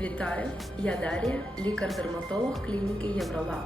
Вітаю! Я Дар'я, лікар-дерматолог клініки Євролаб.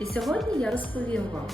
І сьогодні я розповім вам,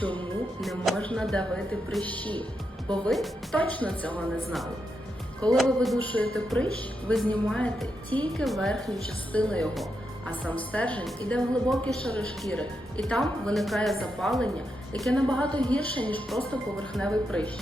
чому не можна давити прищі, бо ви точно цього не знали. Коли ви видушуєте прищ, ви знімаєте тільки верхню частину його, а сам стержень іде в глибокі шари шкіри, і там виникає запалення, яке набагато гірше, ніж просто поверхневий прищ.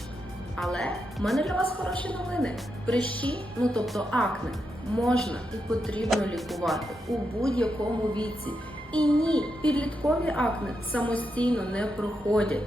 Але в мене для вас хороші новини. Прищі, ну тобто акне, можна і потрібно лікувати у будь-якому віці. І ні, підліткові акне самостійно не проходять.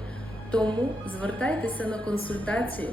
Тому звертайтеся на консультацію,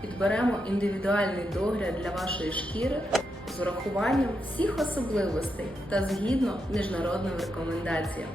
підберемо індивідуальний догляд для вашої шкіри з урахуванням всіх особливостей та згідно міжнародним рекомендаціям.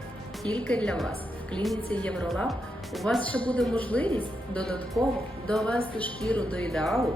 Тільки для вас клініці Євролаб у вас ще буде можливість додатково довести шкіру до ідеалу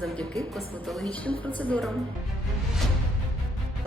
завдяки косметологічним процедурам.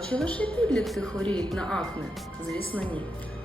Чи лише підлітки хворіють на акне? Звісно, ні.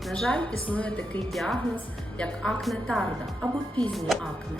На жаль, існує такий діагноз, як акне тарда або пізнє акне.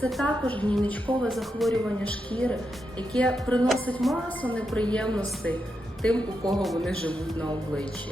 Це також гнійничкове захворювання шкіри, яке приносить масу неприємностей тим, у кого вони живуть на обличчі.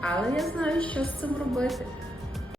Але я знаю, що з цим робити.